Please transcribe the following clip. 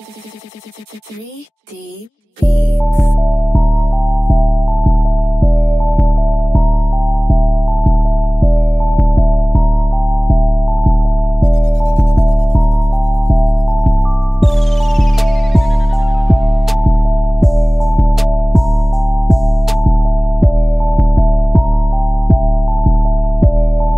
3D beats.